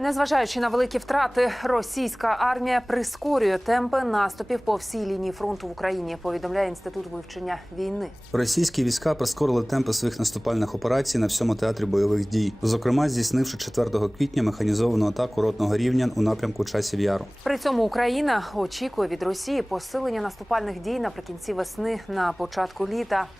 Незважаючи на великі втрати, російська армія прискорює темпи наступів по всій лінії фронту в Україні. Повідомляє інститут вивчення війни. Російські війська прискорили темпи своїх наступальних операцій на всьому театрі бойових дій, зокрема здійснивши 4 квітня механізовану атаку ротного рівня у напрямку часів яру. При цьому Україна очікує від Росії посилення наступальних дій наприкінці весни на початку літа.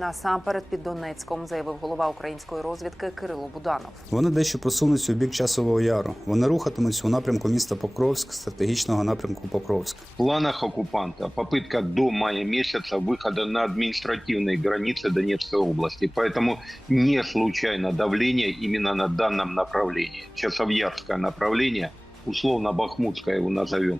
Насамперед під Донецьком заявив голова української розвідки Кирило Буданов. Вони дещо просунуться у бік часового яру. Вони рухатимуться у напрямку міста Покровськ, стратегічного напрямку Покровськ. В планах оккупанта попытка до мая месяца выхода на административные границы Донецкой области. Поэтому не случайно давление именно на данном направлении. Часовьярское направление, условно Бахмутское его назовем,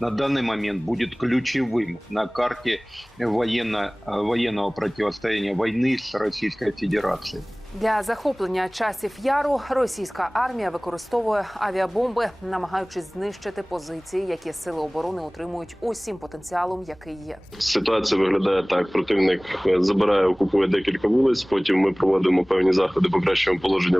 на данный момент будет ключевым на карте военно, э, военного противостояния войны с Российской Федерацией. Для захоплення часів яру російська армія використовує авіабомби, намагаючись знищити позиції, які сили оборони утримують усім потенціалом, який є. Ситуація виглядає так: противник е, забирає, окупує декілька вулиць. Потім ми проводимо певні заходи, покращуємо положення,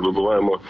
вибиваємо,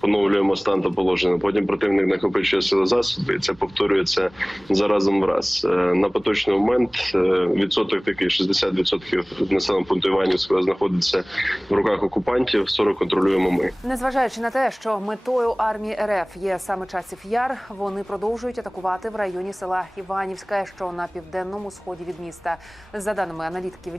поновлюємо стан та положення. Потім противник накопичує сили засоби, і це повторюється заразом в раз. Е, На поточний момент е, відсоток такий 60% населеного пункту Іванівського знаходиться в руках окупантів. 40 контролюємо ми. Незважаючи на те, що метою армії РФ є саме часів яр, вони продовжують атакувати в районі села Іванівське, що на південному сході від міста. За даними аналітиків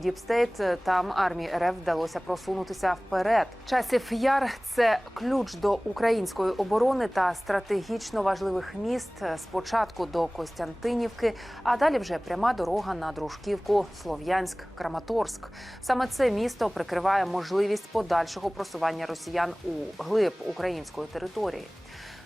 Діпстейт, там армії РФ вдалося просунутися вперед. Часів яр це ключ до української оборони та стратегічно важливих міст. Спочатку до Костянтинівки, а далі вже пряма дорога на Дружківку, Слов'янськ, Краматорськ. Саме це місто прикриває можливість подальшого просування росіян у глиб української території.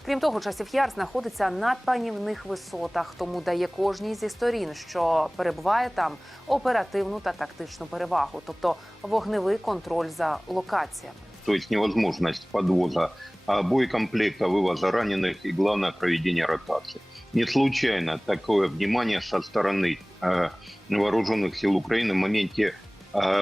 Крім того, часів яр знаходиться на панівних висотах, тому дає кожній зі сторін, що перебуває там оперативну та тактичну перевагу, тобто вогневий контроль за локаціями. то есть невозможность подвоза а, боекомплекта, вывоза раненых и, главное, проведения ротации. Не случайно такое внимание со стороны э, вооруженных сил Украины в моменте э,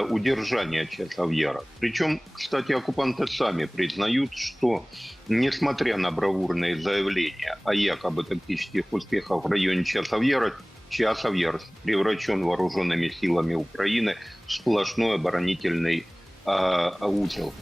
удержания часов Яра. Причем, кстати, оккупанты сами признают, что несмотря на бравурные заявления о якобы тактических успехах в районе часов Яра, Часов Яр превращен вооруженными силами Украины в сплошной оборонительный э, узел.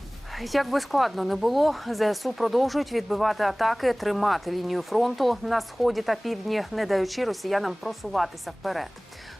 Як би складно не було, ЗСУ продовжують відбивати атаки, тримати лінію фронту на сході та півдні, не даючи росіянам просуватися вперед.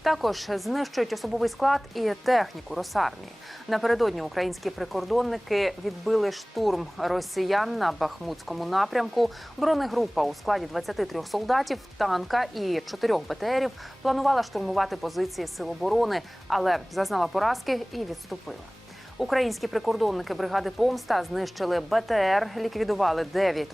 Також знищують особовий склад і техніку Росармії. Напередодні українські прикордонники відбили штурм росіян на Бахмутському напрямку. Бронегрупа у складі 23 солдатів, танка і 4 БТРів планувала штурмувати позиції сил оборони, але зазнала поразки і відступила. Українські прикордонники бригади Помста знищили БТР, ліквідували 9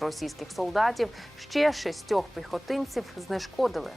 російських солдатів, ще шістьох піхотинців знешкодили.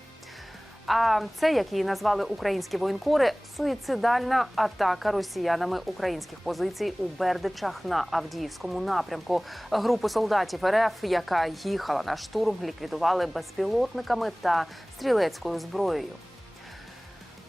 А це, як її назвали українські воєнкори, суїцидальна атака росіянами українських позицій у Бердичах на Авдіївському напрямку. Групу солдатів РФ, яка їхала на штурм, ліквідували безпілотниками та стрілецькою зброєю.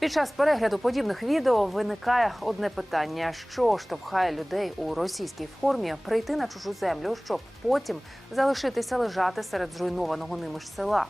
Під час перегляду подібних відео виникає одне питання: що штовхає людей у російській формі прийти на чужу землю, щоб потім залишитися лежати серед зруйнованого ними ж села.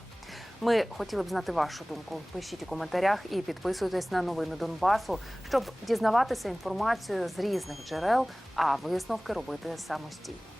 Ми хотіли б знати вашу думку. Пишіть у коментарях і підписуйтесь на новини Донбасу, щоб дізнаватися інформацію з різних джерел, а висновки робити самостійно.